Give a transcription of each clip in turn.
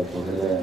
ก่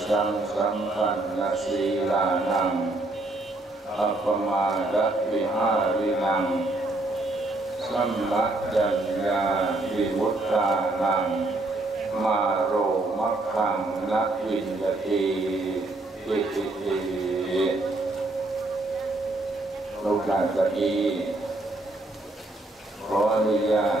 ขออนุญาต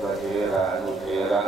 พระเทระอนุเทระ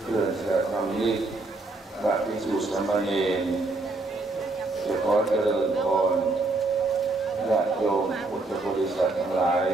เพื่อจะทำนิพระภิกษุสามเณรจะขอเจริญพรญาติโยมพุทธบริษัททั้งหลาย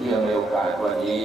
เนื่องในโอกาสวันนี้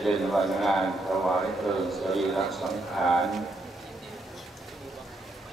เป็นวันงานถวายเพลิงสรีระสังขาร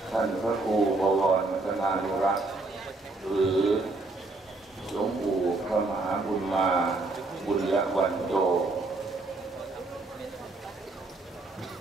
ท่านพระครูบวรมัฒนานุรักษ์ หรือหลวงปู่พระมหาบุญมาบุญยวันโต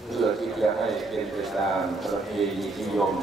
เพื่อที่จะให้เป็นไปตามประเพณีนิยม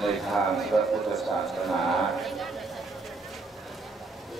ในทางพระพุทธศาสนา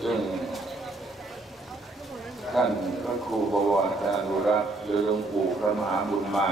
ซึ่งท่านพระครูบวรจารุรักษ์หรือหลวงปู่พระมหาบุญมา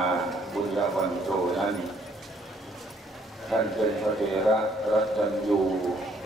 บุญยวันโตนั้นท่านเป็นพระเถระรัตัญยู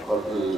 ก็คือ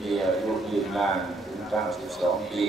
มีอายุยืนนานถึง 92 ปี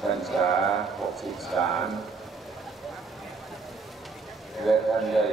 พรรษา 63 และท่านได้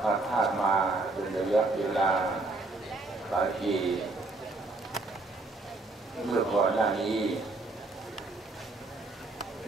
พาดพาดมาเป็นระยะเวลาหลายปีเมื่อก่อนหน้านี้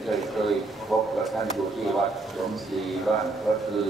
ได้เคยพบกับท่านอยู่ที่วัดสมศรีบ้านก็คือ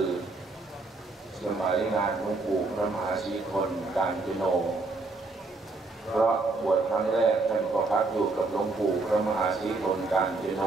สมัยงานหลวงปู่พระมหาชีคนการจโน เพราะบวชครั้งแรกท่านก็พักอยู่กับหลวงปู่พระมหาชีคนการจโน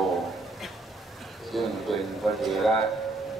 ซึ่งเป็นพระเถระ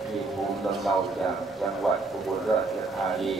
ที่ภูมิลำเนาจากจังหวัดอุบลราชธานี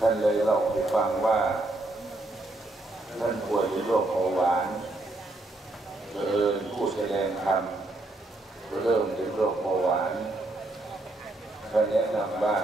ท่านเลยเล่าให้ฟังว่าท่านป่วยเป็นโรคเบาหวานเดินผู้แสดงธรรมเริ่มเป็นโรคเบาหวาน ท่านแนะนำว่า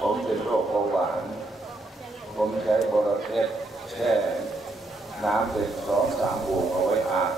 ผมเป็นโรคเบาหวาน ผมใช้บรเพชรแช่น้ำเป็นสองสามบวกเอาไว้อาบ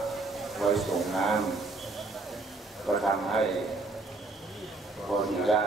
ไว้ส่งน้ำก็ทำให้พออยู่ได้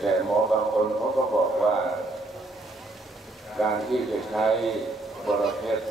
แต่หมอบางคนเขาก็บอกว่า การที่จะใช้บรเพชร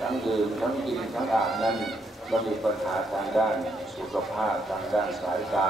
ทั้งดื่มทั้งกินทั้งอาบนั้น มันมีปัญหาทางด้านสุขภาพทางด้านสายตา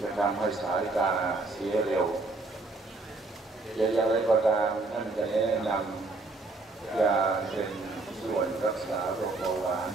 จะทำให้สายตาเสียเร็วอย่างไรก็ตามท่านจะแนะนำยาเป็นส่วนรักษาโรคเบาหวาน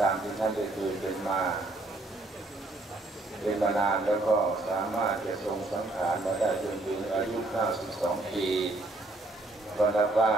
ตามที่ท่านได้เคยเป็นมาเป็นมานานแล้วก็สามารถจะทรงสังขารมาได้จนถึงอายุ 92 ปีก็นับว่า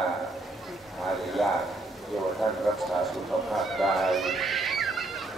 หาได้ยาก โยท่านรักษาสุขภาพกาย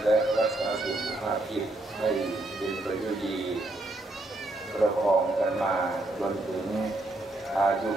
และรักษาสุขภาพจิตให้เป็นปด้วยดีประคองกันมาจนถึงอายุ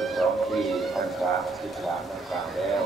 92 ปีพรรษา13ต่างๆแล้ว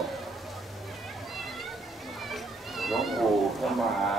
หลวงปู่พระมหา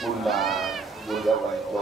บุญมาบุญวันโต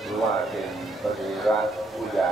หรือว่าเป็นพระเถระผู้ใหญ่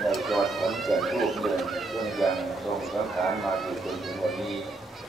ในจังหวัดขอนแก่นรูปหนึ่งซึ่งยัง ทรงสังขารมาอยู่จนถึงวันนี้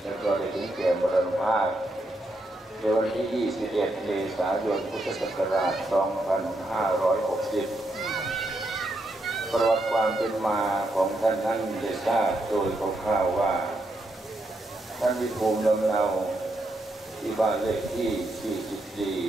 และก็ได้ถึงแก่มรณภาพในวันที่ 21 เมษายน พุทธศักราช 2560 ประวัติความเป็นมาของท่านนั้นได้ทราบโดยคร่าวๆว่า ท่านวิภูมิลำเนาที่บ้านเลขที่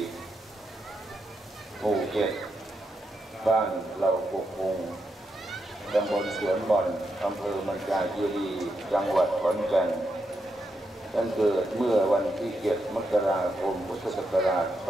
44 หมู่เจ็ดบ้านเราปกคงำบลสวนบ่อนอำเภอมันจาคีรี จังหวัดขอนแก่นท่านเกิดเมื่อวันที่ 7 มกราคม พุทธศักราช 2468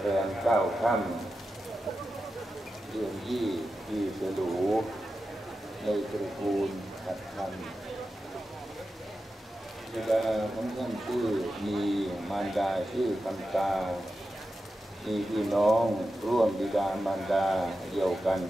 แรมเก้าค่ำเดือนยี่ปีที่เสลู ในตระกูลขัดพันบิดาของท่านชื่อมีมารดาชื่อคำตา มีพี่น้องร่วมบิดามารดาเดียวกัน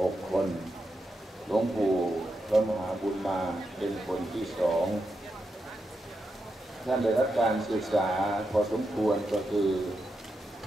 หกคน หลวงปู่พระมหาบุญมาเป็นคนที่สอง ท่านได้รับการศึกษาพอสมควรก็คือ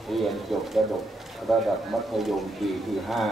เรียนจบระดับระดับมัธยมปีที่ห้า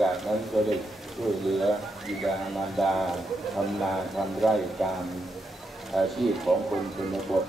จากนั้นก็ได้ช่วยเหลือบิดามารดาทำนาทำไร่ตามอาชีพของคนชนบท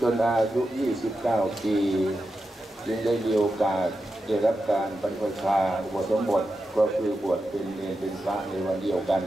จนอายุ 29 ปีจึงได้มีโอกาสได้รับการบรรพชาอุปสมบทก็คือบวชเป็นเนรเป็นพระในวันเดียวกัน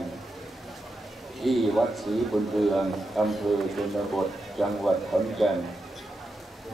ที่วัดศรีบุญเรืองอำเภอชนบทจังหวัดขอนแก่น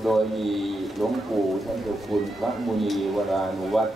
โดยมีหลวงปู่ท่านเจ้าคุณพระมุนีวรานุวัตร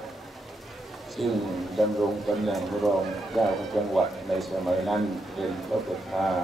ซึ่งดำรงตำแหน่งรองเจ้าจังหวัดในสมัยนั้นเป็นพระประธาน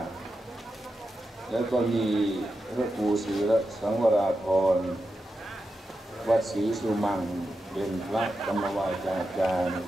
แล้วก็มี พระครูศรีรสังวราพร วัดศรีสุมังเป็นพระธรรมวาจาจารย์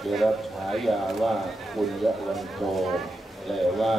ได้รับฉายาว่าปุญญวันโตแปลว่า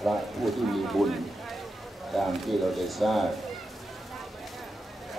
พระผู้ที่มีบุญตามที่เราได้ทราบ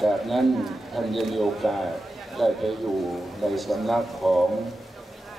จากนั้นท่านยังมีโอกาสได้ไปอยู่ในสำนักของ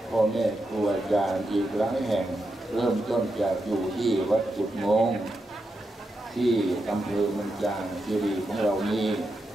พ่อแม่ครูอาจารย์อีกหลายแห่ง เริ่มต้นจากอยู่ที่วัดจุดงง ที่อำเภอมันจางคีรีของเรานี้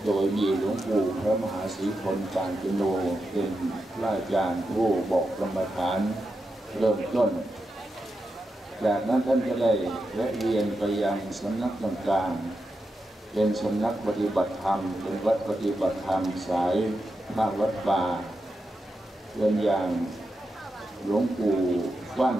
โดยมีหลวงปู่พระมหาศรีพลการจโนเป็นพระอาจารย์ผู้บอกกรรมฐานเริ่มต้น จากนั้นท่านก็ได้แวะเวียนไปยังสำนักต่างๆ เป็นสำนักปฏิบัติธรรม เป็นวัดปฏิบัติธรรมสายภาควัดป่าเป็นอย่างหลวงปู่ฟั่น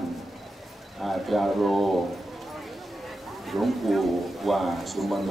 อาจารโร หลวงปู่ว่าสุมโน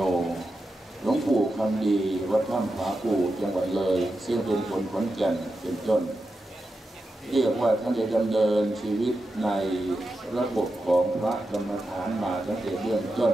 หลวงปู่คำดีวัดถ้ำผาปู่จังหวัดเลยซึ่งเป็นคนขอนแก่นเป็นต้นเรียกว่าท่านได้ดำเนินชีวิตในระบบของพระกรรมฐานมาตั้งแต่เบื้องต้น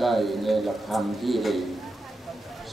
ได้ในหลักธรรมที่ได้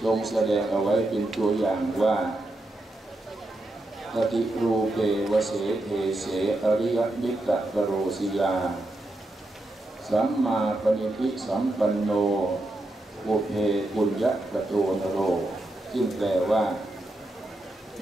ทรงแสดงเอาไว้เป็นตัวอย่างว่าปฏิรูเปวเสเทเสอริยมิตรกโรสิยา สัมมาปณิธิสัมปันโนโอเพปุญญกโตนโร ซึ่งแปลว่า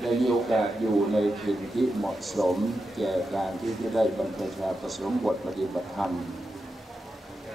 ได้มีโอกาสอยู่ในถิ่นที่เหมาะสม แก่การที่จะได้บรรพชาผสมบทปฏิบัติธรรม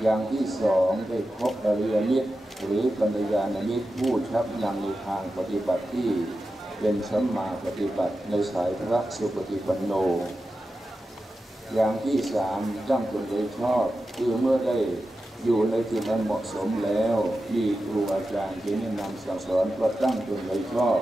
อย่างที่สองได้พบอริยมิตรหรือกัลยาณมิตรผู้ชักนำในทางปฏิบัติที่เป็นสัมมาปฏิบัติในสายพระสุปฏิปันโน อย่างที่สามตั้งตนโดยชอบ คือเมื่อได้อยู่ในที่นั้นเหมาะสมแล้ว มีครูอาจารย์ที่แนะนำสั่งสอนก็ตั้งตนโดยชอบ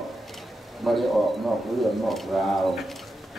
ไม่ได้ออกนอกเรื่องนอกราว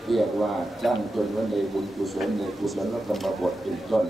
เรียกว่าตั้งตนไว้ในบุญกุศลในกุศลกรรมบทเป็นต้น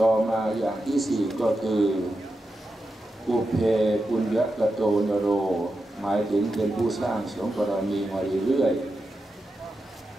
ต่อมาอย่างที่สี่ก็คืออุเพปุญญกโตนโร หมายถึงเป็นผู้สร้างสมบารมีมาเรื่อยๆ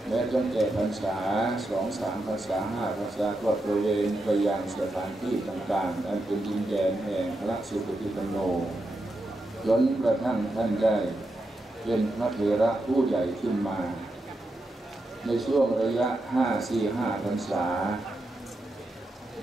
และตั้งแต่พรรษาสองสามพรรษาห้าพรรษาก็ตระเวนไปยังสถานที่ต่างๆ อันเป็นดินแดนแห่งพระสุปฏิปันโนจนกระทั่งท่านได้เป็นพระเถระผู้ใหญ่ขึ้นมา ในช่วงระยะห้าสี่ห้าพรรษา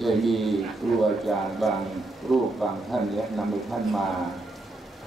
ได้มีครูอาจารย์บางรูปบางท่านแนะนำให้ท่านมา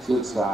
ศึกษา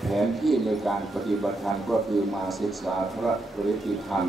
แผนที่ในการปฏิบัติธรรมก็คือมาศึกษาพระปริติธรรม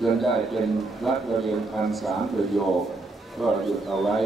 จนได้เป็นพระเรียนธรรมสามประโยค ก็หยุดเอาไว้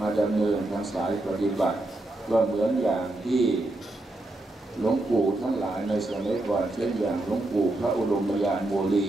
มาดำเนินทางสายปฏิบัติ ก็เหมือนอย่างที่หลวงปู่ทั้งหลายในสมัยก่อนเช่นอย่างหลวงปู่พระอุดมยานโมลี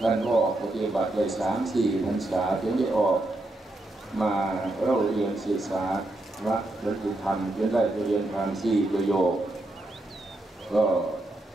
ท่านก็ออกปฏิบัติได้สามสี่พรรษาถึงได้ออกมาเล่าเรียนศึกษา พระปฏิธรรมจนได้ไปเรียนธรรมสี่ประโยค ก็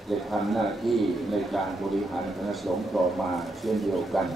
ได้ทำหน้าที่ในการบริหารคณะสงฆ์ต่อมาเช่นเดียวกัน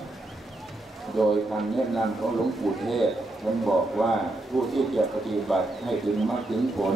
โดยคำแนะนำของหลวงปู่เทศท่านบอกว่าผู้ที่จะปฏิบัติให้ถึงมรรคถึงผล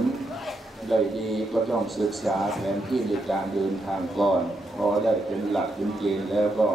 ได้ดีก็ต้องศึกษาแผนที่ในการเดินทางก่อน พอได้เป็นหลักเป็นเกณฑ์แล้วก็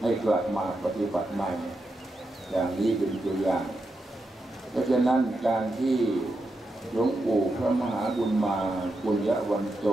ให้กลับมาปฏิบัติใหม่ อย่างนี้เป็นตัวอย่าง เพราะฉะนั้นการที่หลวงปู่พระมหาบุญมาปุญญวันโต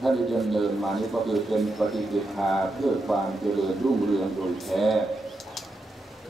ท่านได้ดำเนินมานี่ก็คือเป็นปฏิปทาเพื่อความเจริญรุ่งเรืองโดยแท้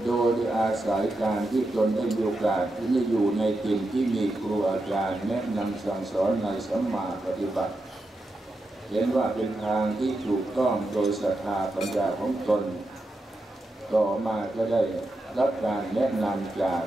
โดยอาศัยการที่ตนได้มีโอกาสที่ได้อยู่ในถิ่นที่มีครูอาจารย์แนะนำสั่งสอนในสัมมาปฏิบัติ เห็นว่าเป็นทางที่ถูกต้องโดยศรัทธาปัญญาของตน ต่อมาก็ได้รับการแนะนำจาก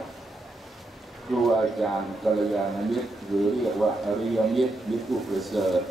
ครูอาจารย์กัลยาณมิตรหรือเรียกว่าอริยมิตรมิตรผู้ประเสริฐ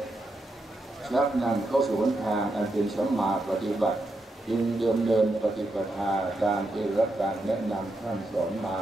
ชักนำเข้าสู่หนทางอันเป็นสัมมาปฏิบัติ จึงเดิมเดินปฏิปทาตามที่รับการแนะนำท่านสอนมา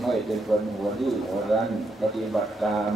ไม่เป็นคนหัวดื้อหัวรั้นปฏิบัติตาม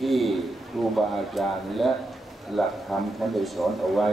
ที่ครูบาอาจารย์และหลักธรรมท่านได้สอนเอาไว้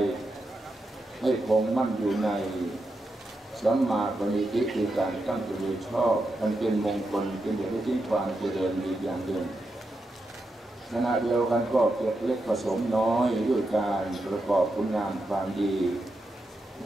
ให้คงมั่นอยู่ใน สัมมาปณิทิคือการตั้งตัวโดยชอบมันเป็นมงคลเป็นเหตุให้ถึงความเจริญอีอย่างหนึ่งขณะเดียวกันก็เก็บเล็กผสมน้อยด้วยการประกอบคุณงามความดี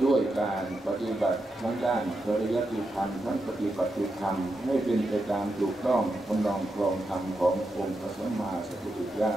ด้วยการปฏิบัติทั้งด้านจริยธรรมทั้งปฏิบัติธรรมให้เป็นไปตามถูกต้องคำนองครองธรรมขององค์พระสัมมาสัมพุทธเจ้า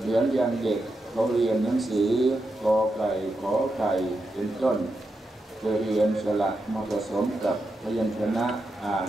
เหมือนอย่างเด็กเขาเรียนหนังสือกอไก่ขอไก่เป็นต้น จะเรียนสระมาผสมกับพยัญชนะอ่าน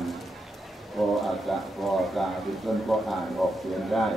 กออากะกออากาเป็นต้นก็อ่านออกเขียนได้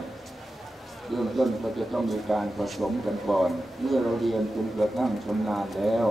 เริ่มต้นก็จะต้องมีการผสมกันก่อน เมื่อเราเรียนจนกระทั่งชำนาญแล้ว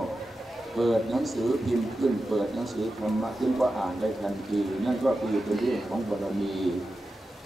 เปิดหนังสือพิมพ์ขึ้น เปิดหนังสือธรรมะขึ้นก็อ่านได้ทันทีนั่นก็คือเป็นเรื่องของบารมี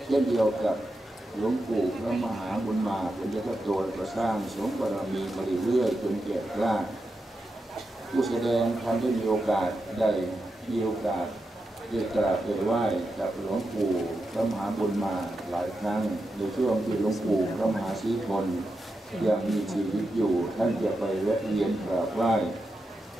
เช่นเดียวกับหลวงปู่พระมหาบุญมาเป็นยศโตก็สร้างสมบารมีมาเรื่อยๆจนแก่กล้า ผู้แสดงท่านได้มีโอกาสได้มีโอกาสได้กราบไปไหว้กับหลวงปู่พระมหาบุญมาหลายครั้งในช่วงที่หลวงปู่พระมหาศรีทนยังมีชีวิตอยู่ท่านจะไปแวะเวียนกราบไหว้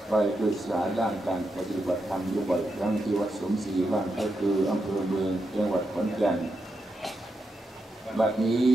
ไปปรึกษาด้านการปฏิบัติธรรมอยู่บ่อยครั้งที่วัดสมศรีบ้านก็คืออำเภอเมืองจังหวัดขอนแก่นบัดนี้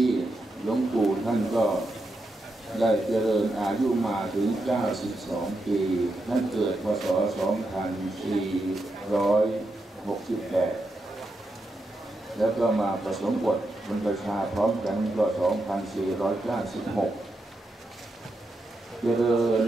หลวงปู่ท่านก็ ได้เจริญอายุมาถึง 92 ปีท่านเกิดพศ 2468 แล้วก็มาผสมบทบนประชาพร้อมกันก็2496 เจริญ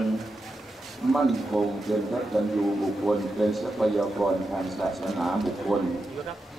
มั่นคงเป็นพระกัญญูบุคคล เป็นทรัพยากรทางศาสนาบุคคล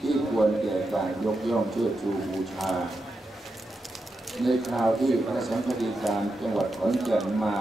ที่ควรแก่การยกย่องเชิดชูบูชา ในคราวที่พระสังฆทธิการจังหวัดขอนแก่นมา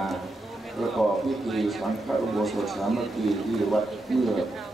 ประกอบพิธีสังฆอุโบสถสามัคคีที่วัดเมื่อ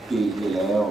ปีที่แล้ว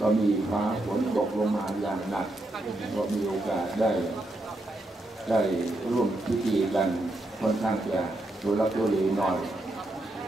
ก็มีฟ้าฝนตกลงมาอย่างหนักก็มีโอกาสได้ ได้ร่วมพิธีกันค่อนข้างจะตัวรับตัวเลยหน่อย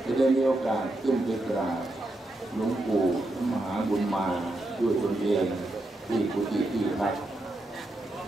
จะได้มีโอกาสขึ้นไปกราบหลวงปู่มหาบุญมาด้วยตนเองที่กุฏิที่พัก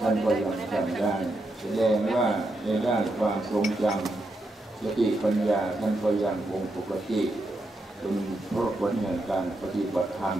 ท่านก็ยังจำได้ แสดงว่าในด้านความทรงจำสติปัญญาท่านก็ยังคงปกติเป็นเพราะผลแห่งการปฏิบัติธรรม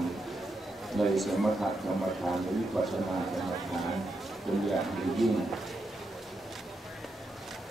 ในสมถะกรรมฐานและวิปัสสนากรรมฐานเป็นอย่างยิ่ง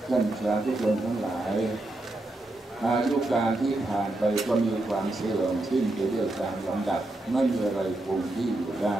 ท่านสาธุชนทั้งหลาย อายุการที่ผ่านไปก็มีความเสื่อมสิ้นไปด้วยการลำดับไม่มีอะไรคงที่อยู่ได้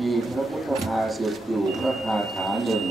มีพระพุทธภาษิตอยู่พระคาถาหนึ่ง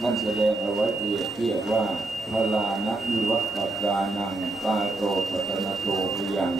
ท่นแสดงเอาไว้เปรียบเทียบว่าพลานะมิวัตกานังตาโตปัตนาโตพยัง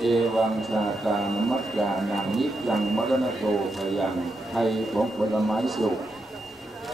เอวังชาตานมัจจานังนิจยังมรณโตพยังไทยของผลไม้สุก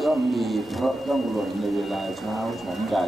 ย่อมมีเพราะต้องหล่นในเวลาเช้าฉันใด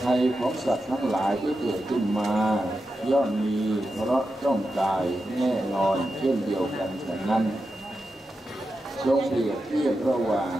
ไทยของสัตว์ทั้งหลายที่เกิดขึ้นมา ย่อมมีเพราะต้องตายแน่นอนเช่นเดียวกันฉะนั้นทรงเปรียบเทียบระหว่าง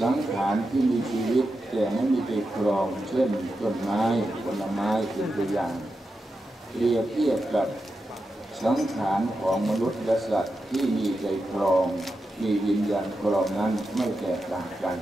สังขารที่มีชีวิตแต่ไม่มีใจครอง เช่นต้นไม้ผลไม้เป็นตัวอย่าง เปรียบเทียบกับสังขารของมนุษย์และสัตว์ที่มีใจครอง มีวิญญาณครองนั้นไม่แตกต่างกัน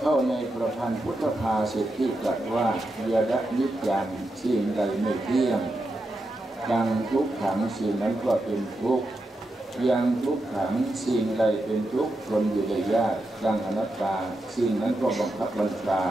เข้าในประพันธ์พุทธภาษิที่ตรัสว่ายาดะนิจจังสิ่งใดไม่เที่ยงดังทุกขังสิ่งนั้นก็เป็นทุกข์ยังทุกขังสิ่งใดเป็นทุกข์ทนอยู่ได้ยากดังอนัตตา สิ่งนั้นก็บังคับบัญชา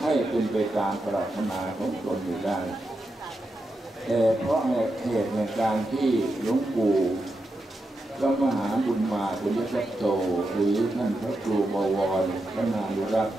ให้เป็นไปตามปรารถนาของตนอยู่ได้ แต่เพราะเหตุแห่งการที่หลวงปู่ พระมหาบุญมาบุญยศัตโตหรือท่านพระครูบวรพระนานุรักษ์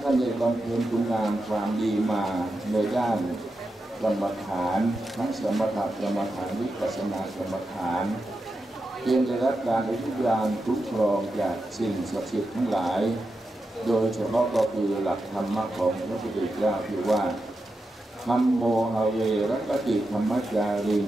ท่านได้บำเพ็ญคุณงามความดีมาในด้านกรรมฐานทั้งสมถะกรรมฐานวิปัสสนากรรมฐานเพียงได้รับการอนุญาตคุ้มครองจากสิ่งศักดิ์สิทธิ์ทั้งหลาย โดยเฉพาะก็คือหลักธรรมะของพระพุทธเจ้าที่ว่าธรรมโมหะเวรกติธรรมจาริง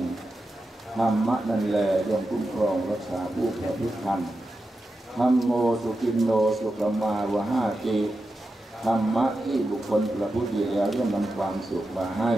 ธรรมะนั่นแหละย่อมคุ้มครองรักษาผู้ประพฤติธรรมธรรมโมสุกินโนสุขมาวะห้าติธรรมะที่บุคคลประพฤติแล้วย่อมนำความสุขมาให้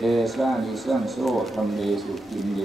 เอสานิสังโซธรรมเมสุกินเย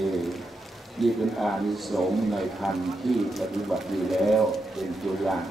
นี่เป็นอานิสงส์ในธรรมที่ปฏิบัติดีแล้วเป็นตัวอย่าง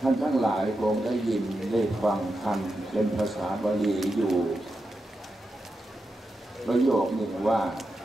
ท่านทั้งหลายคงได้ยินได้ฟังธรรมเป็นภาษาบาลีอยู่ ประโยคหนึ่งว่า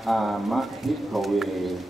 อามะพิกเว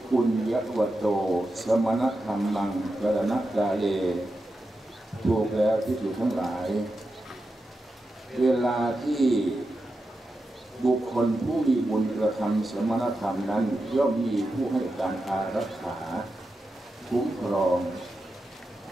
คุณยวโต สมณธรรมังกรณกาเลถูกแล้วที่ถูกทั้งหลาย เวลาที่บุคคลผู้มีบุญกระทำสมณธรรมนั้น ย่อมมีผู้ให้การอารักขาคุ้มครอง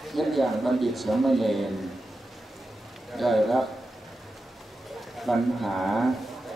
เช่นอย่างบัณฑิตสามเณรได้รับปัญหา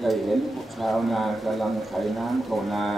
ได้เห็นชาวนากำลังไถน้ำเข้านา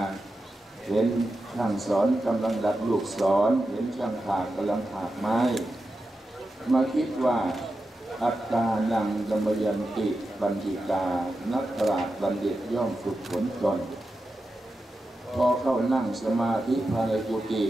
เห็นช่างสอนกำลังดัดลูกศรเห็นช่างถากกำลังถากไม้ มาคิดว่าอัตตานังดมยันติบัณฑิตานักปราชญ์บัณฑิตย่อมฝึกฝนตนพอเข้านั่งสมาธิภายในกุฏิ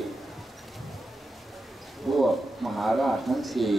พวกมหาราชทั้งสี่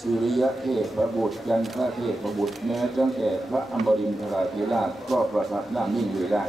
สุริยะเทพระบุตรจันทเทพระบุตรแม้ตั้งแต่พระอมรินทราธิราชก็ประทับนั่งนิ่งอยู่ได้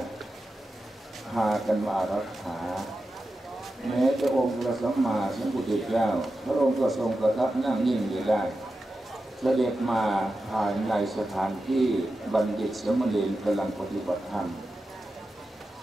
พากันมารักษา แม้จะองค์พระสัมมาสัมพุทธเจ้าพระองค์ก็ทรงประทับนั่งนิ่งอยู่ได้เสด็จมาภายในสถานที่บัณฑิตสมณเณรกำลังปฏิบัติธรรม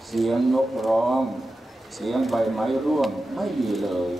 เสียงนกร้อง เสียงใบไม้ร่วงไม่มีเลย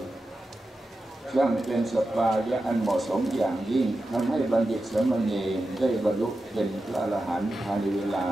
ช่างเป็นสปายะอันเหมาะสมอย่างยิ่งทำให้บัณฑิตสมณเณรได้บรรลุเป็นพระอรหันต์ภายในเวลา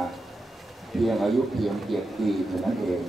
เพียงอายุเพียงเจ็ดปีเท่านั้นเอง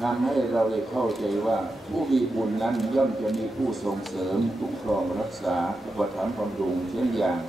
ทำให้เราได้เข้าใจว่าผู้มีบุญนั้นย่อมจะมีผู้ส่งเสริมคุ้มครองรักษาอุปถัมภ์บำรุงเช่นอย่าง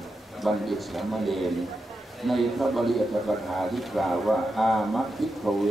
บัณฑิตสมเณรในพระบริยตกถาที่กล่าวว่า อามะพิกเว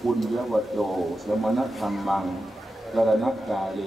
ปุญยวโตสมณธรรมัง กรณกาเล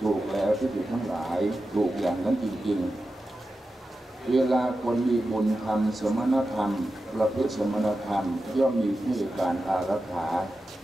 ถูกแล้วที่ถูกทั้งหลายถูกอย่างนั้นจริงๆ เวลาคนมีบุญทำสมณธรรม ประพฤติสมณธรรม ย่อมมีผู้การอารักขา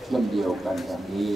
เช่นเดียวกันอย่างนี้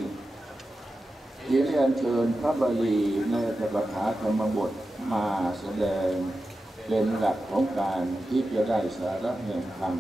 ที่ได้อัญเชิญพระบาลีในธรรมถาธรรมบทมาแสดงเป็นหลักของการที่จะได้สาระแห่งธรรม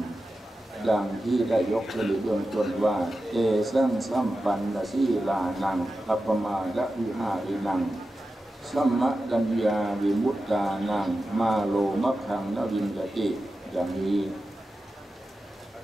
ดังที่ได้ยกขึ้นเบื้องต้นว่า เอสังสัมปันนสีลานังอัปมาละวิหารินังสัมมะดัญญาวิมุตตานัง มาโลมัคคังนวินยติอย่างนี้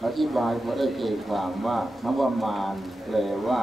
อธิบายพอได้เกความว่าคำว่ามารแปลว่า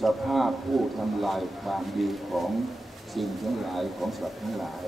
สภาพผู้ทำลายความดีของสิ่งทั้งหลายของสัตว์ทั้งหลาย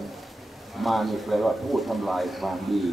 มานี่แปลว่าผู้ทำลายความดี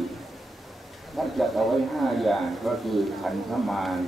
ท่านจัดเอาไว้ห้าอย่างก็คือขันธมาร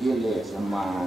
กิเลสมาร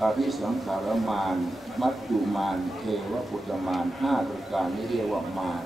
อภิสังขารมารมัจจุมารเทวปุตมารห้าประการนี้เรียกว่ามาร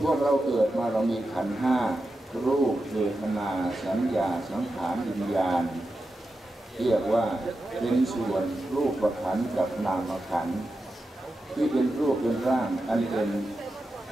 พวกเราเกิดมาเรามีขันธ์ห้ารูปเวทนาสัญญาสังขารวิญญาณ เรียกว่าเป็นส่วนรูปประขันธ์กับนามขันธ์ที่เป็นรูปเป็นร่างอันเป็น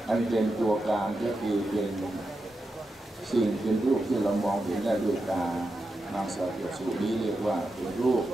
อันเป็นตัวกลางก็คือเป็น สิ่งเป็นรูปที่เรามองเห็นได้ด้วยตานางสาวเกียรติสูนี้เรียกว่าเป็นรูป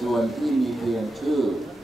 ส่วนที่มีเพียงชื่อ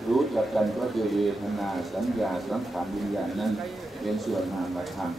รู้จักกันก็คือเวทนาสัญญาสังขารวิญญาณนั้นเป็นส่วนนามธรรม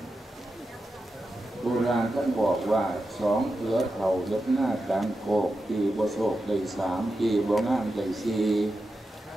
โบราณท่านบอกว่าสองเถือเข่าเล็บหน้าดังโคกตีบโศกได้สามตีบง่ามได้สี่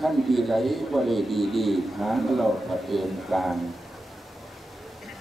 ท่านทีใดบ่ได้ดีดีทางเราประเอนกลาง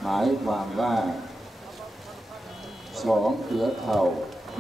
หมายความว่า สองเถือเข่า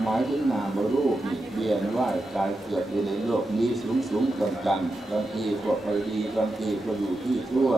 หมายถึงนามรูปเบียนว่ายกายเกิดอยู่ในโลกนี้สูงสูงต่ำต่ำบางทีก็ไปดีบางทีก็อยู่ที่ชั่ว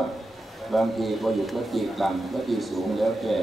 บางทีก็อยู่กติต่ำกติสูงแล้วแต่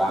ต่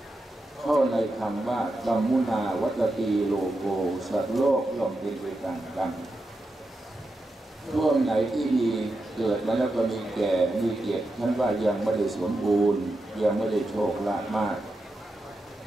ำเข้าในคำว่ากัมมุนาวัตตีโลโกสัตว์โลกย่อมเป็นไปตามกรรมช่วงไหนที่มีเกิดมาแล้วก็มีแก่มีเจ็บท่านว่ายังไม่ได้สมบูรณ์ยังไม่ได้โชคลาภมาก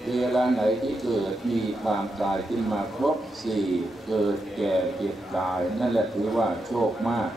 เวลาไหนที่เกิดมีความตายขึ้นมาครบสี่เกิดแก่เจ็บตาย นั่นแหละถือว่าโชคมาก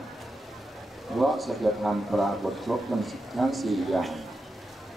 เพราะสัจธรรมปรากฏครบทั้งทั้งสี่อย่าง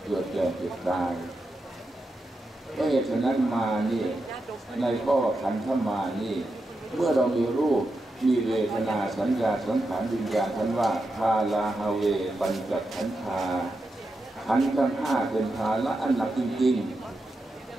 เกิดแก่เจ็บตายก็เหตุฉะนั้นมานี่ในข้อขันธมานี่ เมื่อเรามีรูปมีเวทนาสัญญาสังขารวิญญาณท่านว่าพาลาฮาเวปัญจขันธาขันธ์ทั้งห้าเป็นภาละอันหนักจริงๆ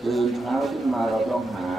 ตื่นเช้าขึ้นมาเราต้องหา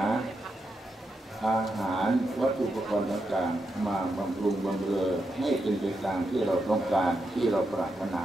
อาหารวัตถุอุปกรณ์ต่างๆมาบำรุงบำเรอให้เป็นไปตามที่เราต้องการที่เราปรารถนา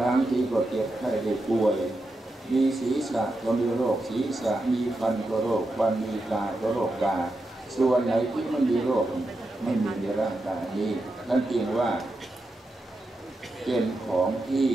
บางทีก็เจ็บไข้ได้ป่วย มีศีรษะก็มีโรคศีรษะมีฟันก็โรคฟันมีตาก็โรคตาส่วนไหนที่มันมีโรคไม่มีในร่างกายนี้นั่นจึงว่า เป็นของที่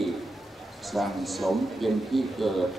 สั่งสมเป็นที่เกิด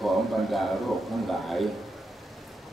ของบรรดาโรคทั้งหลาย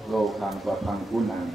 โรคังประพังผู้นัง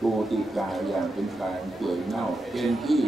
ปูติกายอย่างเป็นกายเปื่อยเน่า เป็นที่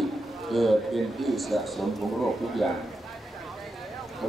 เกิดเป็นที่สะสมของโรคทุกอย่าง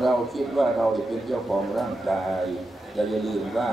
เราคิดว่าเราเป็นเจ้าของร่างกายแต่อย่าลืมว่า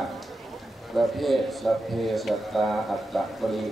ประเภทสัเพสตาอัตตะปริ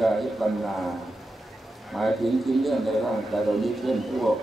ยายิปันนาหมายถึงที่เรื่องในร่างกายเรานี้เช่นพวก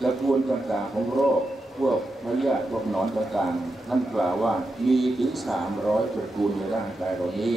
ตระกูลต่างๆของโรค พวกพยาธิพวกหนอนต่างๆท่านกล่าวว่ามีถึงสามร้อยตระกูลในร่างกายเรานี้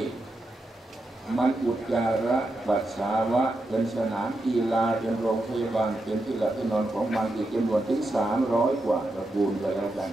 มันอุจจาระปัสสาวะเป็นสนามกีฬาเป็นโรงพยาบาลเป็นที่หลับที่นอนของมันอีกจำนวนถึงสามร้อยกว่าตระกูลไปแล้วกัน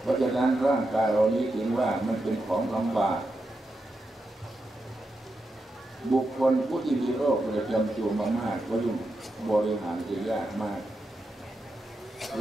เพราะฉะนั้นร่างกายเรานี้ถึงว่ามันเป็นของลำบากบุคคลผู้ที่มีโรคประจำตัวมากๆก็ยุ่งบริหารจะยากมาก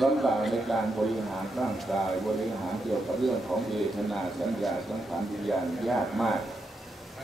ลำบากในการบริหารร่างกายบริหารเกี่ยวกับเรื่องของเวทนาสัญญาสังขารวิญญาณยากมาก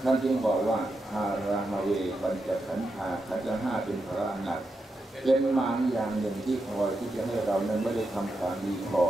ท่านจึงบอกว่าฮารามาเวปัญจขันธาขันธ์ห้าเป็นพระอนัตเป็นมางอย่างหนึ่งที่คอยที่จะให้เรานั้นไม่ได้ทำความดีพอ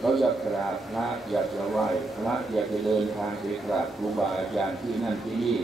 เราอยากกราบพระอยากจะไหว้พระอยากจะเดินทางไปกราบครูบาอาจารย์ที่นั่นที่นี่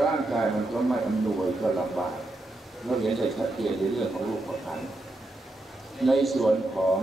ร่างกายมันก็ไม่อำนวยก็ลำบากเราเห็นได้ชัดเจนในเรื่องของรูปขันธ์ ในส่วนของ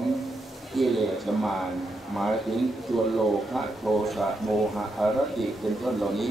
กิเลสมานหมายถึงตัวโลภะโทสะโมหะอารติเป็นต้นเหล่านี้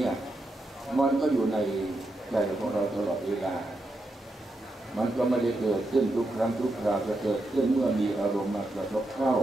มันก็อยู่ในใจของเราตลอดเวลา มันก็ไม่ได้เกิดขึ้นทุกครั้งทุกคราวจะเกิดขึ้นเมื่อมีอารมณ์มากระทบเข้า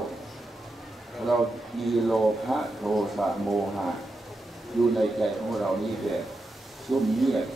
เรามีโลภะโทสะโมหะ อยู่ในใจของเรานี่แบบซุ่มเงียบ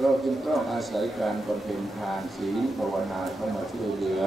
เราจึงต้องอาศัยการบำเพ็ญทานศีลภาวนาเข้ามาช่วยเหลือ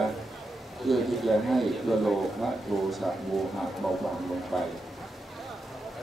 เพื่อที่จะให้ตัวโลภะโทสะโมหะเบาบางลงไป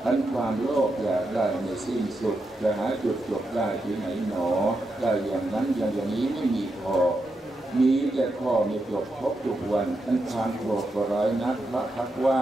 อันความโลภอยากได้ในสิ้นสุดจะหาจุดจบได้ที่ไหนหนอ ได้อย่างนั้นอย่างอย่างนี้ไม่มีพอ มีแต่ข้อม่จบพบทุกวันอันความโกรธก็ร้ายนักพระพักว่า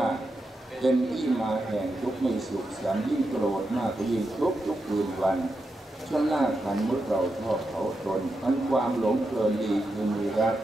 เป็นที่มาแห่งทุกข์ไม่สุขสันต์ยิ่งโกรธมากก็ยิ่งทุกข์ทุกคืนวัน ช่วงหน้าขันมุดเราชอบเขาตนอันความหลงเพลินดีคือมีรัก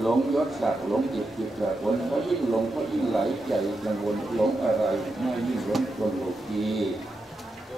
หลงยศศักดิ์หลงจิตจิตกระวนเขายิ่งหลงเขายิ่งไหลใจกังวลหลงอะไรไม่ยิ่งหลงคนโลกี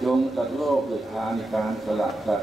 จงตัดโลกด้วยทานการสละตัด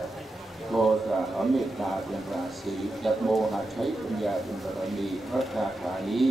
โทสะอเมตตาเป็นราศีตัดโมหะใช้ปัญญาเป็นบารมีพระคาถานี้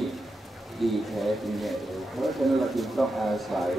ดีแท้จริงเนี่ยเพราะฉะนั้นเราจึงต้องอาศัย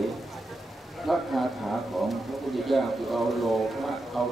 พระคาถาของพระพุทธเจ้าคือเอาโลภะเอา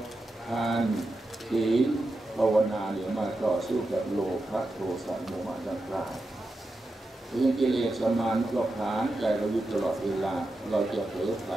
ทานศีลภาวนาเนี่ยมาต่อสู้กับโลภะโทสะโมหะดังกล่าวเรื่องกิเลสมานก็ผานใจเราอยู่ตลอดเวลา เราจะเผลอไผล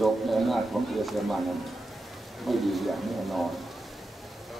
จบในอำนาจของกิเลสมานนั้นไม่ดีอย่างแน่นอน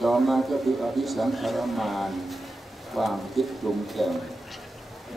ต่อมาก็คืออภิสังขารมานความคิดปรุงแต่ง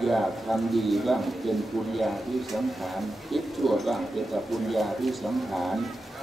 อยากทำดีบ้างเป็นปุญญาที่สังขารคิดชั่วบ้างเป็นแต่ปุญญาที่สังขาร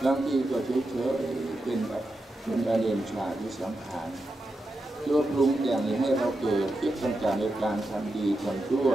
บางทีก็เฉยๆเป็นแบบเป็นการเรียนชาที่สังขารตัวปรุงอย่างนี้ให้เราเกิดคิดต่างๆในการทำดีทำชั่ว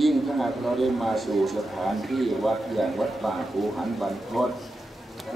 ยิ่งถ้าหากเราได้มาสู่สถานที่วัดอย่างวัดป่าภูหันบันพศ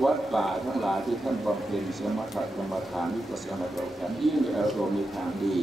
วัดป่าทั้งหลายที่ท่านบำเพ็ญสมถะกรรมฐานวิปัสสนากรรมฐานยิ่งมีอารมณ์ในทางดี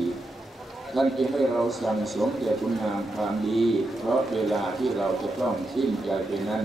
ท่านจึงให้เราสั่งสมแต่คุณงามความดี เพราะเวลาที่เราจะต้องสิ้นใจไปนั้น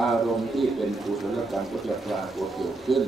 อารมณ์ที่เป็นกุศลกรรมก็จะปรากฏเกิดขึ้น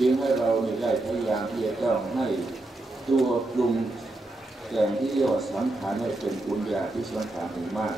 จึงให้เราเนี่ยได้พยายามที่จะต้องให้ตัวปรุงแต่งที่เรียกว่าสังขารให้เป็นปุญญาที่สังขารหนึ่งมาก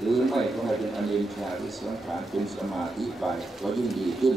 หรือไม่ก็ให้เป็นอเนญชาที่สังขารเป็นสมาธิไปก็ยิ่งดีขึ้น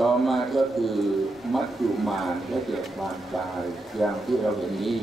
ต่อมาก็คือมัจจุมานและเกิดความตายอย่างที่เราเห็นนี้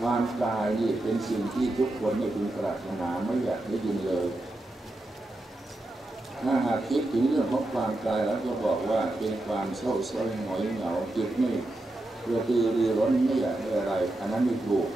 ความตายนี่เป็นสิ่งที่ทุกคนไม่พึงปรารถนาไม่อยากได้ยินเลย ถ้าหากคิดถึงเรื่องของความตายแล้วก็บอกว่าเป็นความเศร้าส้อยหงอยเหงาจิตไม่กระตือรือร้นไม่อยากได้อะไร อันนั้นไม่ถูก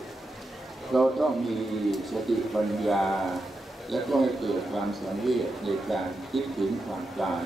เราต้องมีสติปัญญา และก็ให้เกิดความสังเวชในการคิดถึงความตาย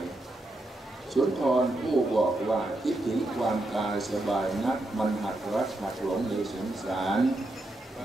สุนทรผู้บอกว่าคิดถึงความตายสบายนักมันหักรักหักหลงในสงสาร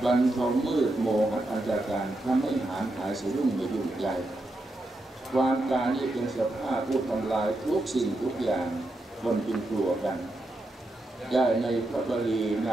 บรรทามืดโมหะอันตรการทำให้หานหายสะดุ้งไม่ยุ่งใจความตายนี่เป็นสภาพผู้ทำลายทุกสิ่งทุกอย่างคนจึงกลัวกัน ได้ในพระบาลีใน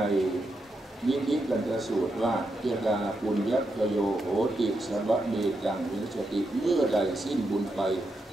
นิธิกันตสูตรว่าเจดาปุญญคโยโหติสวะเมตังวิสติเมื่อใดสิ้นบุญไป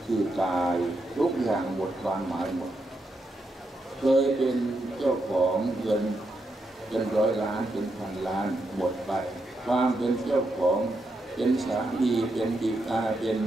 คือตายทุกอย่างหมดความหมายหมด เคยเป็นเจ้าของเงินเป็นร้อยล้านเป็นพันล้านหมดไป ความเป็นเจ้าของเป็นสามีเป็นบิดาเป็น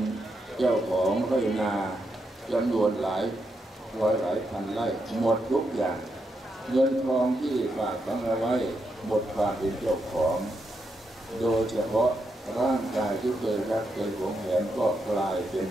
เจ้าของไรนาจำนวนหลายร้อยหลายพันไร่หมดทุกอย่าง เงินทองที่ฝากฝังเอาไว้หมดความเป็นเจ้าของ โดยเฉพาะร่างกายที่เคยรักเคยหวงแหนก็กลายเป็น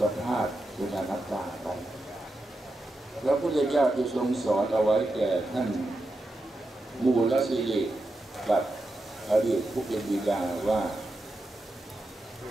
สภาพเป็นอนัตตาไปพระพุทธเจ้าที่ทรงสอนเอาไว้แก่ท่านมูลสิริกับอดีตผู้เป็นบิดาว่า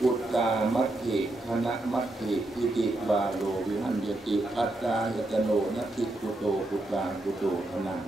อุตตามัตถิคณะมัตถิอิติบาโลวิหันยติอัตตายตโนนัตถิกุโตกุตางกุโตพนัง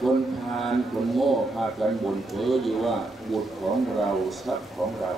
คนพาลคนโง่พากันบ่นเพ้ออยู่ว่าบุตรของเราทรัพย์ของเรา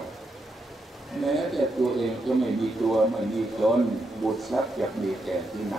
แม้แต่ตัวเองก็ไม่มีตัวไม่มีตนบุตรทรัพย์จะมีแต่ที่ไหน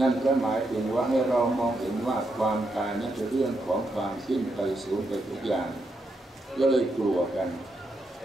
นั่นก็หมายถึงว่าให้เรามองเห็นว่าความตายนั้นเป็นเรื่องของความสิ้นไปสูญไปทุกอย่าง ก็เลยกลัวกัน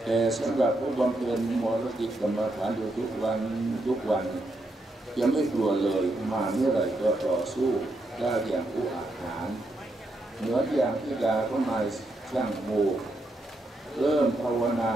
แต่สำหรับผู้บำเพ็ญมรติกรรมฐานอยู่ทุกวันทุกวันยังไม่กลัวเลยมาเมื่อไหร่ก็ต่อสู้ได้อย่างผู้อาหารเหมืออย่างที่ดาพระนายช่างโม เริ่มภาวนา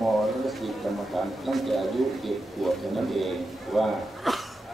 มรสิกรรมฐานตั้งแต่อายุเจ็ดขวบเท่านั้นเองว่า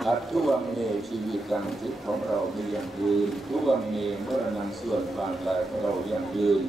อัตทุวังเมชีวิตกังจิตของเรามีอย่างยืนทุวังเมมรณังส่วนบางกายของเราอย่างยืน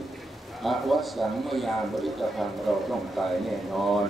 อวัสังมยาบริกพังเราต้องตายแน่นอน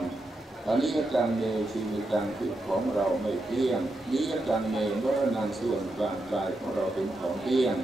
อันนี้จังเมชีวิตกังจิตของเราไม่เที่ยงนี้จังเมมรณังส่วนบางกายของเราเป็นของเที่ยง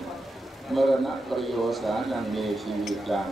มรณะประโยชน์สานังเมชีวิตกัง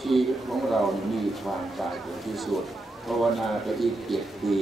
ชีวิตของเรามีความตายเป็นที่สุดภาวนาไปอีกเจ็ดปี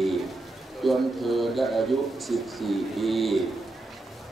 จนเธอได้อายุสิบสี่ปี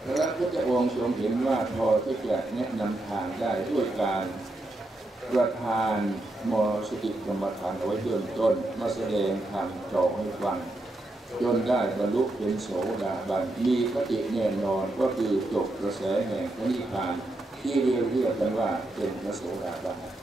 พระพุทธองค์ทรงเห็นว่าพอที่จะแนะนำทางได้ด้วยการประทานมรสติกรรมฐานเอาไว้เบื้องต้น มาแสดงธรรมจองให้ฟัง จนได้บรรลุเป็นโสดาบัน มีคติแน่นอนก็คือจบกระแสแห่งพระนิพพาน ที่เรียกเรียกกันว่าเป็นพระโสดาบัน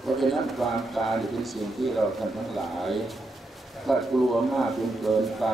เพราะฉะนั้นความตายเป็นสิ่งที่เราท่านทั้งหลาย ถ้ากลัวมากจนเกินไป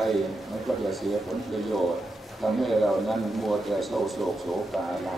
มันก็จะเสียผลประโยชน์ทำให้เรานั้นมัวแต่เศร้าโศกโศกาอะไร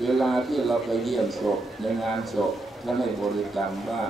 เวลาที่เราไปเยี่ยมศพในงานศพท่านให้บริกรรมว่า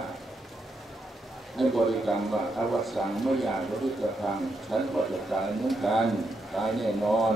ให้บริกรรมว่าอวสังไม่อยากบริกรรมฉันก็จะตายเหมือนกันตายแน่นอน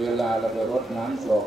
เวลาเราไปรดน้ำศพ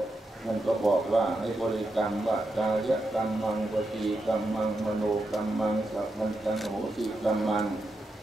ท่านก็บอกว่าให้บริกรรมว่ากายกรรมังวจีกรรมังมโนกรรมังสัพพันตังโหติกรรมัง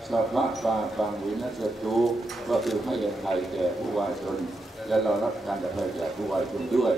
สัพพะปาปังวินัสตุก็คือให้อภัยแก่ผู้วายชน และเรารับการอภัยแก่ผู้วายชนด้วย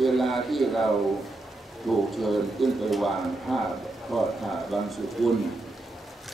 เวลาที่เราถูกเชิญขึ้นไปวางผ้าทอดผ้าบางสุกุล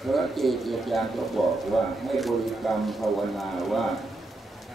พระเกจิอาจารย์ก็บอกว่าให้บริกรรมภาวนาว่า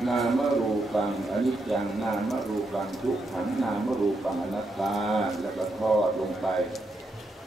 นามรูปังอนิจจังนามรูปังทุกขังนามรูปังอนัตตา แล้วก็ทอดลงไป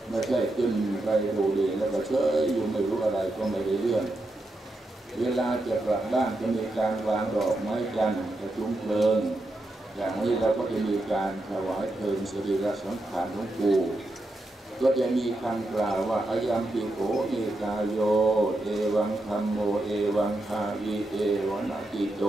ไม่ใช่ขึ้นไปดูดีแล้วก็เฉยอยู่ไม่รู้อะไรก็ไม่ได้เรื่อง เวลาจะกลับบ้านจะมีการวางดอกไม้จันทร์กระชุมเพลิง อย่างนี้เราก็จะมีการถวายเพลิงสรีระสังขารหลวงปู่ ก็จะมีคำกล่าวว่าอายัมปิโกเอกาโย เอวังคัมโม เอวังคาวีเอวนาติโต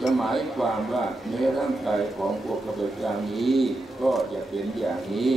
จะหมายความว่าในร่างกายของพวกข้าพเจ้านี้ ก็จะเป็นอย่างนี้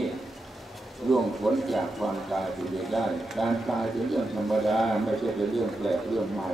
ล่วงพ้นจากความตายเป็นไปได้ การตายเป็นเรื่องธรรมดาไม่ใช่เป็นเรื่องแปลกเรื่องใหม่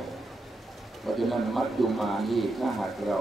เพราะฉะนั้นมัดจุมานี่ถ้าหากเรา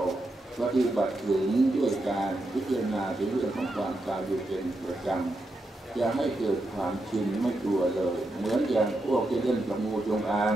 ปฏิบัติถึงด้วยการพิจารณาถึงเรื่องของความตายอยู่เป็นประจำ จะให้เกิดความชินไม่กลัวเลย เหมือนอย่างพวกที่เล่นกับงูจงอาง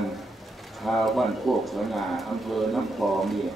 ชาวบ้านโคกสนาอำเภอน้ำพองเนี่ย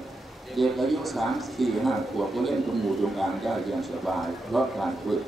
เด็กอายุสามสี่ห้าขวบก็เล่นกับงูจงอางได้อย่างสบายเพราะการฝึก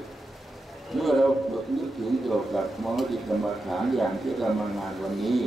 เมื่อเราฝึกนึกถึงเกี่ยวกับมรดกกรรมฐานอย่างที่เรามางานวันนี้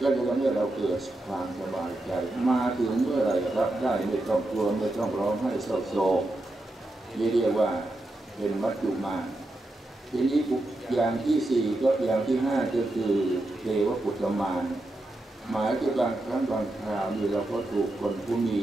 ก็จะทำให้เราเกิดความสบายใจ มาถึงเมื่อไหร่รับได้ไม่ต้องกลัวไม่ต้องร้องไห้เศร้าโศกนี่เรียกว่าเป็นมัจจุมาน ทีนี้อย่างที่สี่ก็อย่างที่ห้าก็คือเทวปุตตมานหมายถึงบางครั้งบางคราวนี่เราก็ถูกคนผู้มี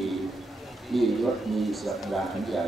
มียศมีสักดาอันใหญ่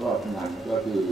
รอบงำก็คือ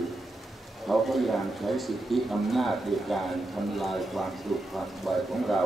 เขาพยายามใช้สิทธิอำนาจในการทำลายความสุขความสบายของเรา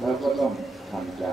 แล้วก็ต้องทำใจ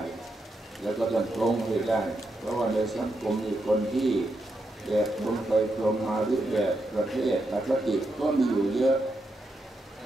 แล้วก็ต้องตรงให้ได้ เพราะว่าในสังคมมีคนที่แบบลงไปตรงมาหรือแบบประเทศอคติก็มีอยู่เยอะ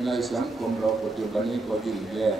ในสังคมเราปัจจุบันนี้ก็ยิ่งแย่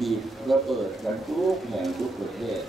มีระเบิดกันทุกแห่งทุกประเทศ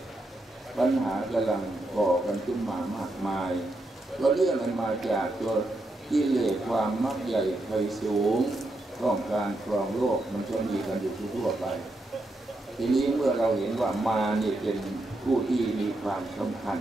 ปัญหากำลังก่อกันขึ้นมามากมายเพราะเรื่องมันมาจากตัวกิเลสความมักใหญ่ไฟสูงต้องการครองโลกมันก็มีกันอยู่ทั่วไป ทีนี้เมื่อเราเห็นว่ามาเนี่ยเป็นผู้ที่มีความสำคัญ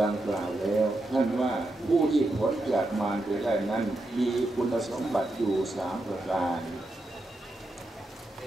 ดังกล่าวแล้วท่านว่าผู้ที่พ้นจากมารไปได้นั้นมีคุณสมบัติอยู่สามประการ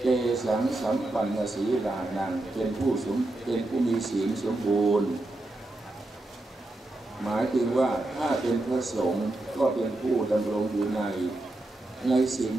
เกสังสัมปันนสีลานังเป็นผู้สมเป็นผู้มีศีลสมบูรณ์ หมายถึงว่าถ้าเป็นพระสงฆ์ก็เป็นผู้ดำรงอยู่ใน ในศีล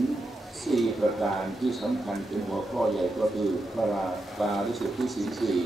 สี่ประการที่สำคัญเป็นหัวข้อใหญ่ก็คือพระราปาริสุทธิศีลสี่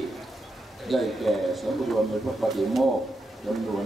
ได้แก่สำรวมในพระปฏิโมกจำนวน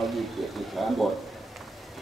227สิกขาบท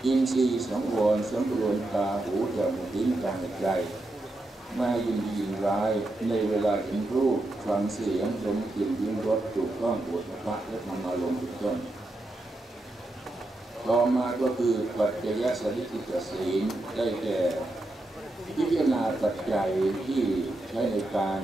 อินทรีย์สังวรสำรวมตาหูจมูกลิ้นกายใจไม่ยินดียินร้ายในเวลาเห็นรูปฟังเสียงดมกลิ่นยิ้มรสถูกต้องปวดพระและธรรมารมณ์เป็นต้นต่อมาก็คือปัจจยสถิติกศีลได้แก่พิจารณาปัจจัยที่ใช้ในการ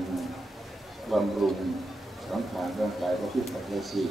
บำรุง สังขารร่างกายพระพุทธปัจจัยสี่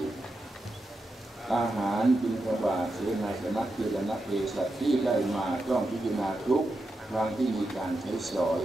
อาหารบินทบาเสนาสนะกิรณะเภสัชที่ได้มาต้องพิจารณาทุกครั้งที่มีการใช้สอย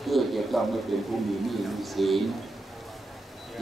เพื่อจะต้องไม่เป็นผู้มีหนี้มีศีล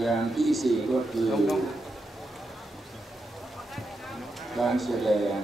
อย่างที่สี่ก็คือการแสดง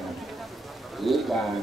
หรือการ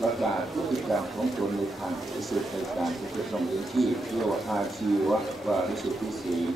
ประกาศพฤติกรรมของตนในทางบริสุทธิ์ในการที่จะต้องเลี้ยงชีพเรียกว่าอาชีวะบริสุทธิศีล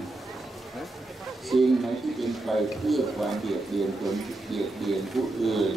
สิ่งไหนที่เป็นไปเพื่อความเบียดเบียนตนเบียดเบียนผู้อื่น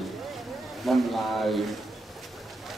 ทำลาย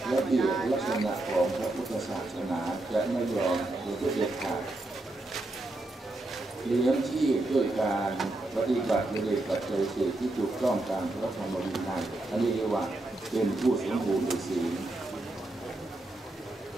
และเบียดลักษณะของพระพุทธศาสนาจะไม่ยอมโดยเด็ดขาดเลี้ยงชีพด้วยการปฏิบัติในปัจจัยสี่ที่ถูกต้องตามพระธรรมวินัยอันนี้เรียกว่า เป็นผู้สมบูรณ์ในศีล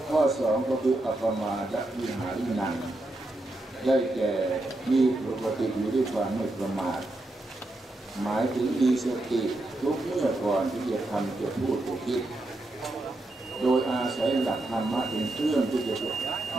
ข้อสองก็คืออัปมาดวิหารินังได้แก่มีปกติอยู่ด้วยความไม่ประมาท หมายถึงมีสติทุกเมื่อก่อนที่จะทำจะพูดจะคิด โดยอาศัยหลักธรรมะเป็นเครื่องที่จะ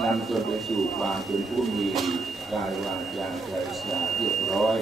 นำตนไปสู่ความเป็นผู้มีกายวาจาใจสะอาดเรียบร้อย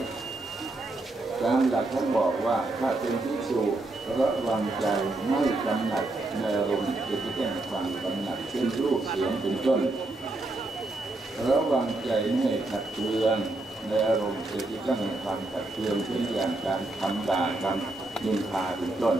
ตามหลักท่านบอกว่าถ้าเป็นภิกษุระวังใจไม่กำหนัดในอารมณ์จะแจ้งความกำหนัดเช่นรูปเสียงเป็นต้น ระวังใจไม่ขัดเคืองในอารมณ์จะตั้งความขัดเคืองเช่นอย่างการทำด่าทำนินทาเป็นต้น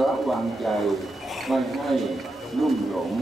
ระวังใจไม่ให้ลุ่มหลง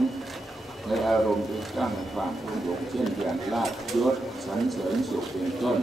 ในอารมณ์ที่ตั้งความรุ่มหลงเช่นอย่างลาบยศสรรเสริญสุขเป็นต้น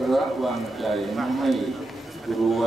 ระวังใจไม่ให้กลัว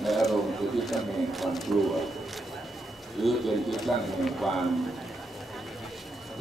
ในอารมณ์คือที่ตั้งแห่งความกลัว หรือเป็นที่ตั้งแห่งความ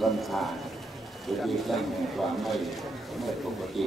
ลำคาญเป็นที่ตั้งแห่งความไม่ไม่ปกติ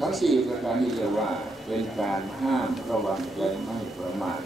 ทั้งสี่ประการนี้เรียกว่าเป็นการห้ามระวังใจไม่ประมาท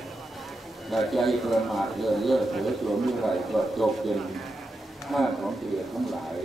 ถ้าใจประมาทเลื่อนเลื่อเผลอตัวเมื่อไหรก็ตกเป็นท่าของกิเลสทั้งหลาย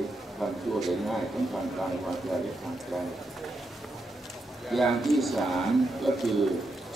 ทำชั่วได้ง่ายทั้งทางกายวาจาและทางใจอย่างที่สามก็คือ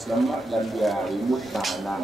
สมดัญญาวิมุตตานัง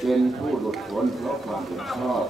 เป็นผู้หลุดพ้นเพราะความเห็นชอบ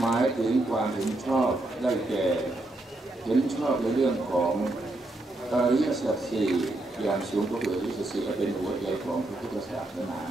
หมายถึงความเห็นชอบได้แก่ เห็นชอบในเรื่องของอริยสัจสี่อย่างสูงก็คืออริยสัจสี่เป็นหัวใจของพระพุทธศาสนา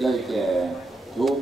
ได้แก่ทุก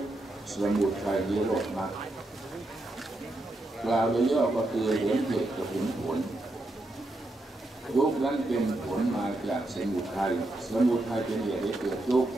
สมุทัยนิโรธมรรค กล่าวโดยย่อก็คือเห็นเหตุกับเห็นผลทุกนั้นเป็นผลมาจากสมุทัยสมุทัยเป็นเหตุให้เกิดทุกข์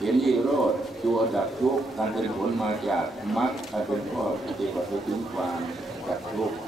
เห็นนิโรธตัวดับทุกข์การเป็นผลมาจากมรรคเป็นข้อปฏิบัติถึงความดับทุกข์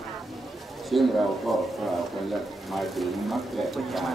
ซึ่งเราก็กล่าวกันแล้วหมายถึงมรรคแปดประการ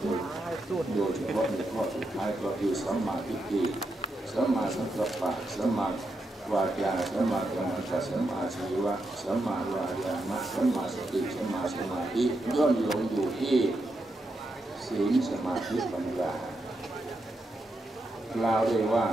โดยโดยเฉพาะในข้อสุดท้ายก็คือสัมมาทิฏฐิสัมมาสังกัปปะสัมมา วาจาสัมมากัมมันตสัมมาชีวะสัมมาวายามะสัมมาสติสัมมาสมาธิย่นลงอยู่ที่ศีลสมาธิปัญญากล่าวได้ว่า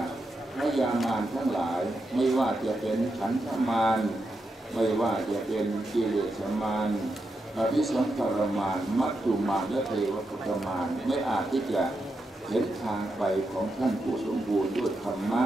พยามารทั้งหลายไม่ว่าจะเป็นขันธมารไม่ว่าจะเป็นกิเลสมารอภิสังขารมารมัจจุมารและเทวปุตตมารไม่อาจที่จะเห็นทางไปของท่านผู้สมบูรณ์ด้วยธรรมะ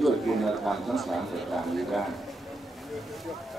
ด้วยคุณธรรมทั้งสามประการนี้ได้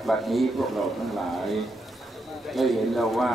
บัดนี้พวกเราทั้งหลาย ได้เห็นแล้วว่า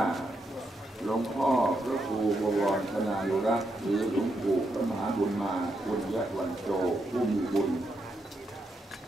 หลวงพ่อพระครูบวรธนานุรักษ์หรือหลวงปู่พระมหาบุญมาบุญยะวันโตผู้มีบุญ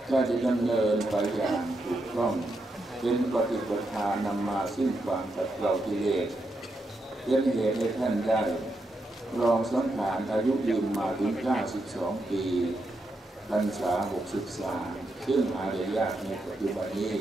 ถ้าจะดำเนินไปอย่างถูกต้องเป็นปฏิปทานำมาซึ่งความขัดเกลากิเลสเป็นเหตุให้ท่านได้รองสังขารอายุยืนมาถึง92ปี พรรษา63ซึ่งหาได้ยากในปัจจุบันนี้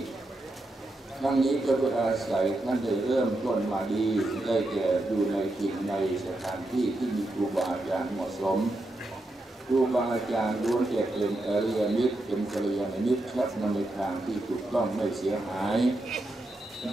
ครั้งนี้ก็เพื่ออาศัยท่านได้เริ่มต้นมาดีได้แก่อยู่ในถิ่นในสถานที่ที่มีครูบาอาจารย์เหมาะสมครูบาอาจารย์ล้วนแต่เป็นอริยมิตรเป็นกัลยาณมิตรชักนำในทางที่ถูกต้องไม่เสียหาย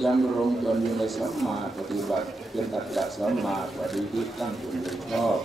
ยังรงตนอยู่ในสัมมาปฏิบัติเป็นอัตตะสัมมาปฏิทิตั้งตนโดยชอบ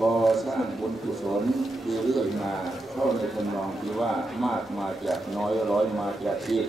ก่อสร้างบุญกุศลเรื่อยมาเข้าในทำนองที่ว่ามากมาจากน้อยร้อยมาจากจิต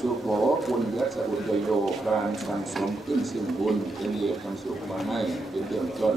สุโขบุญยัสบุญโยการสังสมขึ้นซึ่งบุญเป็นเหตุทำสุขมาให้เป็นเบื้องต้น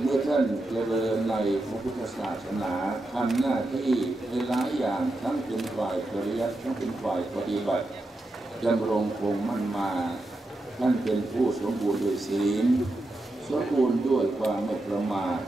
เมื่อท่านเจริญในพระพุทธศาสนาทำหน้าที่ในหลายอย่างทั้งเป็นฝ่ายปริยัติทั้งเป็นฝ่ายปฏิบัติดำรงคงมั่นมาท่านเป็นผู้สมบูรณ์ด้วยศีล สมบูรณ์ด้วยความไม่ประมาท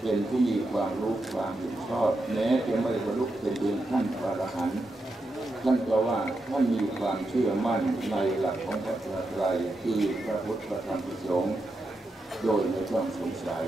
เป็นผู้มีความรู้ความเห็นชอบแม้จะไม่บรรลุเป็นเพียงขั้นพระอรหันต์ท่านก็ว่าท่านมีความเชื่อมั่นในหลักของพระไตรที่พระพุทธธรรมพระสงฆ์โดยไม่ต้องสงสัย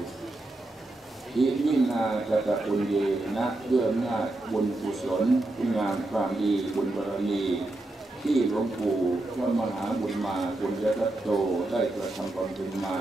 ทิมินาจตะปุญเยนะเพื่ออำนาจบุญกุศลคุณงามความดีบุญบารมีที่หลวงปู่พระมหาบุญมาบุญยรัตโตได้กระทำบำเพ็ญมา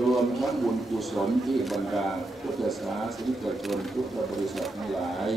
รวมทั้งบุญกุศลที่บรรดาพุทธศาสนิกชนพุทธบริษัททั้งหลาย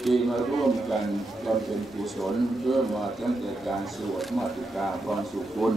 ที่มาร่วมกันบำเพ็ญกุศลเริ่มมาตั้งแต่การสวดมาติกาความสุขุน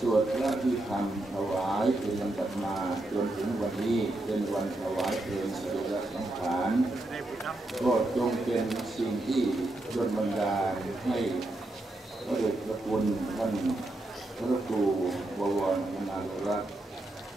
สวดพระพิธรรมถวายเป็นลำดับมาจนถึงวันนี้เป็นวันถวายเพลงสรีระสังขารก็จงเป็นสิ่งที่ดลบันดาลให้พระเดชพระคุณท่านพระครูบวรธนานุรักษ์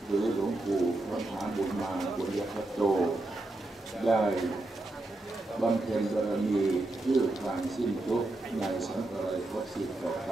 หรือหลวงปู่พระมหาบุญมาบุญยคัตโต ได้บำเพ็ญบารมีเพื่อความสิ้นทุกข์ในสังสารวัฏสิบต่อไป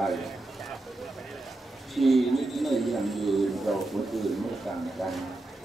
ชีวิตไม่ยั่งยืนเราคนอื่นไม่ต่างกัน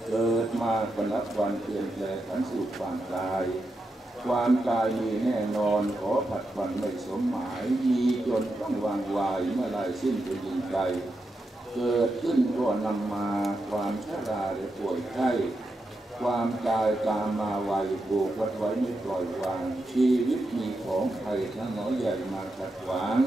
เกิดมาก็นับวันเปลี่ยนแปลงขันสู่ความตาย ความตายมีแน่นอนขอผัดฝันไม่สมหมาย มีจนต้องวางวายเมื่อไรสิ้นจะยิงไกล เกิดขึ้นก็นำมาความชราและป่วยไข้ความตายตามมาไวปลูกวัดไว้ไม่ปล่อยวาง ชีวิตมีของใครทั้งน้อยใหญ่มาขัดขวาง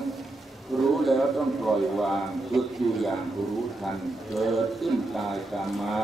รู้แล้วต้องปล่อยวางฝึกอยู่อย่างรู้ทัน เกิดขึ้นตายตามมา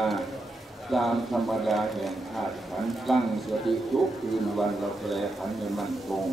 ตามธรรมดาแห่งธาตุขันธ์ตั้งสติทุกคืนวันเราแปลขันในมันคง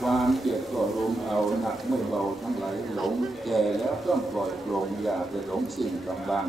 ความเกลียดก็รุมเอาหนักไม่เบาทั้งหลายหลงแก่แล้วต้องปล่อยลงอย่าไปหลงสิ่งกำลัง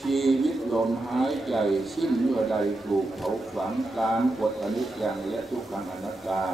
ชีวิตลมหายใจสิ้นเมื่อใดถูกเผาฝังตามกฎอนิจจังและทุกขังอนัตตา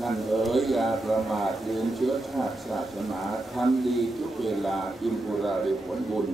นั่นเอ๋ยอย่าประมาทลืมเชื้อชาติศาสนาทำดีทุกเวลาอิมปุราด้วยผลบุญ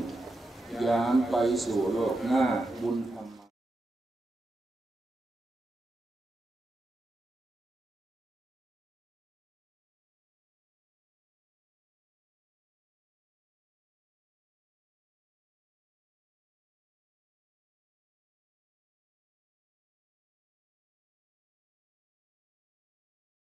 ยามไปสู่โลกหน้าบุญ